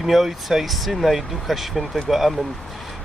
W imię Ojca i Syna i Ducha Świętego. Amen.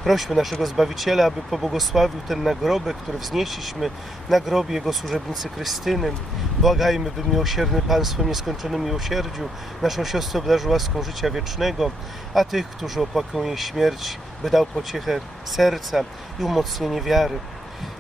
Prośmy naszego Zbawiciela, aby pobłogosławił ten nagrobek, który wznieśliśmy na grobie Jego służebnicy Krystyny. Błagajmy, by miłosierny Pan swym nieskończonym miłosierdziu naszą siostrę obdarzył łaską życia wiecznego, a tych, którzy opłakują jej śmierć, by dał pociechę serca i umocnienie wiary.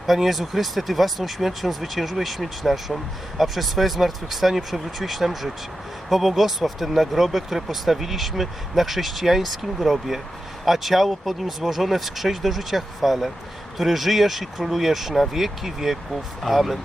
Panie Jezu Chryste, Ty własną śmiercią zwyciężyłeś śmierć naszą, a przez swoje zmartwychwstanie przywróciłeś nam życie. Pobłogosław ten nagrobek, które postawiliśmy na chrześcijańskim grobie, a ciało pod nim złożone wskrzeć do życia chwale, który żyjesz i królujesz na wieki wieków. Amen. Amen.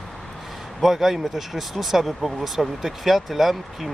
Błagajmy też Chrystusa, aby pobłogosławił te kwiaty, lampki,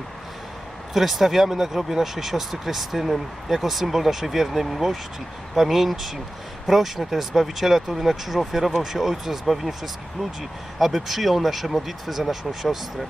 które stawiamy na grobie naszej siostry Krystyny, jako symbol naszej wiernej miłości, pamięci. Prośmy też Zbawiciela, który na krzyżu ofiarował się Ojcu za zbawienie wszystkich ludzi, aby przyjął nasze modlitwy za naszą siostrę.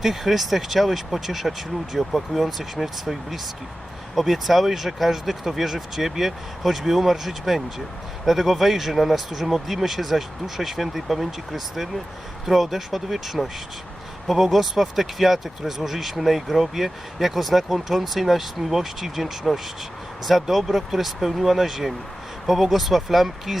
Ty, Chryste, chciałeś pocieszać ludzi opłakujących śmierć swoich bliskich. Obiecałeś, że każdy, kto wierzy w Ciebie, choćby umarł, żyć będzie. Dlatego wejrzyj na nas, którzy modlimy się za duszę świętej pamięci Krystyny, która odeszła do wieczności. Pobłogosław te kwiaty, które złożyliśmy na jej grobie, jako znak łączącej nas miłości i wdzięczności za dobro, które spełniła na ziemi. Pobłogosław lampki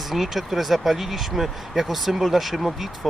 znicze, które zapaliliśmy jako symbol naszej modlitwy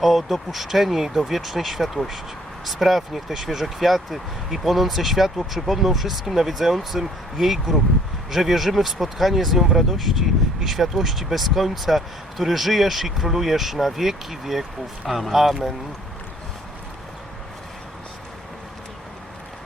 o dopuszczenie jej do wiecznej światłości. Spraw, niech te świeże kwiaty i płonące światło przypomną wszystkim nawiedzającym jej grób, że wierzymy w spotkanie z nią w radości i światłości bez końca, który żyjesz i królujesz na wieki wieków. Amen. Amen.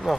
No,